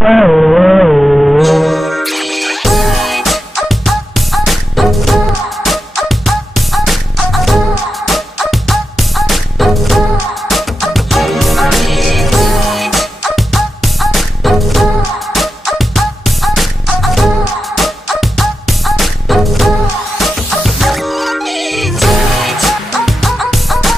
Hello.